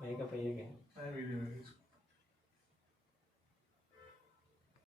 పైగా పైగా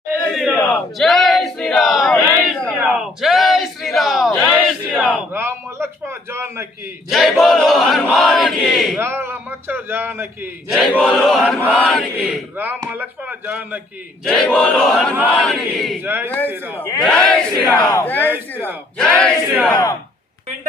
జై శ్రీరామ్ జై శ్రీరామ్ జై శ్రీరామ్ జై శ్రీరామ్ రామ లక్ష్మణ జానకి జై బోలో హనుమాన్కి రామ లక్ష్మణ జానకి జై బోలో హనుమాన్కి రామ లక్ష్మణ జానకి జై బోలో హనుమాన్కి జై శ్రీరామ్ జై శ్రీరామ్ జై శ్రీరామ్ జై శ్రీరామ్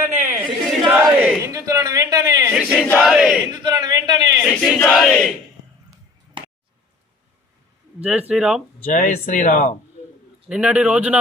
వెంటనే. శిక్షించాలి. హిందుతులను వెంటనే. శిక్షించాలి. హిందుతులను వెంటనే. శిక్షించాలి. జై శ్రీరామ్. జై శ్రీరామ్. నిన్నటి రోజున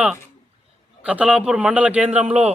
కతలాపూర్ మండల కేంద్రంలో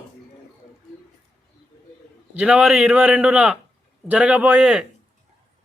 జనవరి ఇరవై రెండున జరగబోయే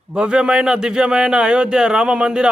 భవ్యమైన దివ్యమైన అయోధ్య రామ మందిర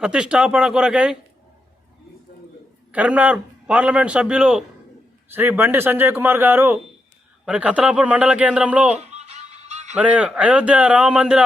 ప్రతిష్టాపన కొరకై కరీంనగర్ పార్లమెంట్ సభ్యులు శ్రీ బండి సంజయ్ కుమార్ గారు మరి కతలాపూర్ మండల కేంద్రంలో మరి అయోధ్య రామ మందిర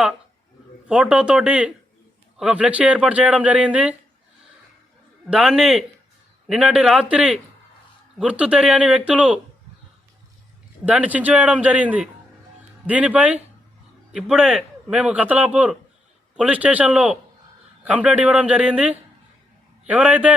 ఫోటోతోటి ఒక ఫ్లెక్సీ ఏర్పాటు చేయడం జరిగింది. దాన్ని నిన్నటి రాత్రి గుర్తు తెలియని వ్యక్తులు దాన్ని చించివేయడం జరిగింది. దీనిపై ఇప్పుడే మేము కతలాపూర్ పోలీస్ స్టేషన్లో కంప్లైంట్ ఇవ్వడం జరిగింది. ఎవరైతే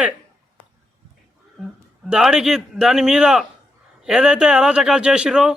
దాడికి దాని మీద ఏదైతే అరాచకాలు చేసిరో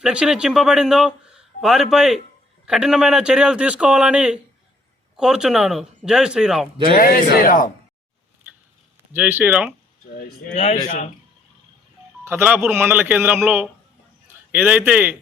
ఫ్లెక్సీని చింపబడిందో వారిపై కఠినమైన చర్యలు తీసుకోవాలని కోరుచున్నాను. జై శ్రీరామ్. జై శ్రీరామ్. జై శ్రీరామ్. జై శ్రీరామ్. కదలాపూర్ మండల కేంద్రంలో ఏదైతే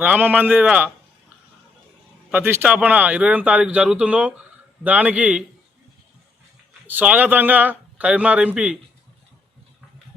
రామ మందిర ప్రతిష్టాపన ఇరవై ఎనిమిది తారీఖు జరుగుతుందో దానికి స్వాగతంగా కరీంనగర్ ఎంపీ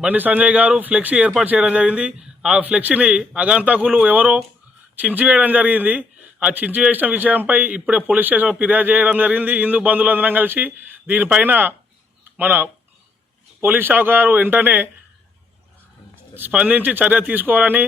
బండి సంజయ్ గారు ఫ్లెక్సీ ఏర్పాటు చేయడం జరిగింది. ఆ ఫ్లెక్సీని అగంతకులు ఎవరో చించివేయడం జరిగింది. ఆ చించివేసిన విషయంపై ఇప్పుడే పోలీస్ స్టేషన్ ఫిర్యాదు చేయడం జరిగింది. హిందూ బంధువులందరం కలిసి దీనిపైన మన పోలీస్ శాఖ గారు వెంటనే స్పందించి చర్య తీసుకోవాలని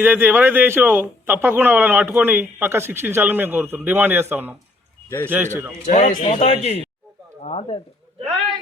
ఇదైతే ఎవరైతే చేసిరో తప్పకుండా వాళ్ళని పట్టుకొని పక్క శిక్షించాలని మేము కోరుతున్నాం. డిమాండ్ చేస్తా ఉన్నాం. జై శ్రీరామ్. జై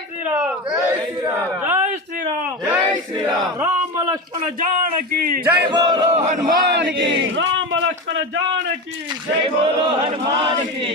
మాతాకి జై శ్రీరామ్ జై శ్రీరామ్ రామ లక్ష్మణ జానకి జై బోలో హనుమాన్కి రామ లక్ష్మణ జానకి జై బోలో హనుమాన్కి